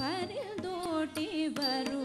पर दो टेबरू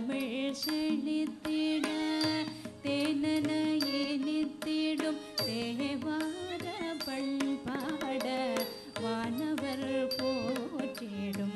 തമിഴ് ചെളിത്തിട തേനനയിലിത്തിടും ദേവാര പൾപാട വാനവർ പോറ്റിടും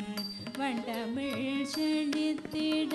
വണ്ടമിഴ് ചെളിത്തിട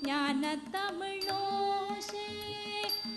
ജ്ഞാന തമിഴോശേ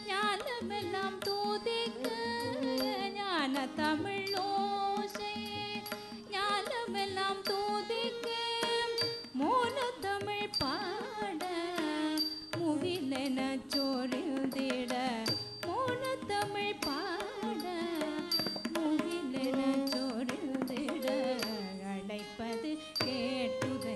ജ്ഞാനമെല്ലാം തോതിക്ക് ജ്ഞാന തമിഴ്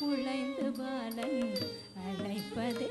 குழைந்து பாலன் அழைப்பது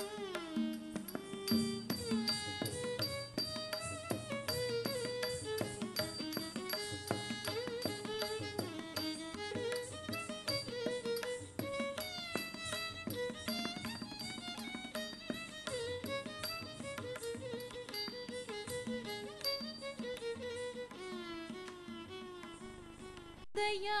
യാരോം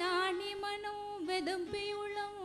നാണി മനം വെതുമ്പിയുളം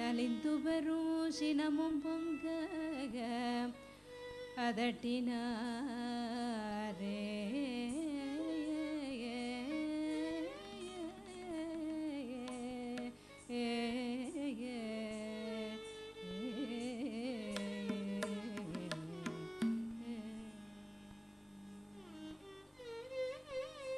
நலிந்து வரும் சினமும் பொங்க அதட்டினாரே.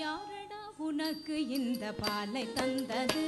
யாரடா உனக்கு இந்த பாலை தந்தது?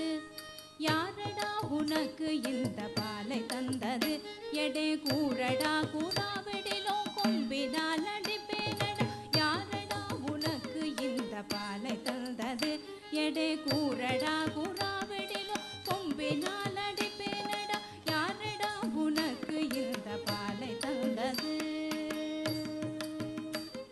யாரடா உனக்கு இந்த பாலை தந்தது? எடே கூறடா கூறாவிடிலும் கொம்பினால் அடிப்பேனடா. யாரடா உனக்கு இந்த பாலை தந்தது? எடே கூறடா கூறா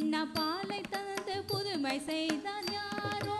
அண்ணா பாலை தந்து புதுமை செய்தான் யாரோ.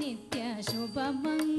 नित्यशुभमङ्गणम्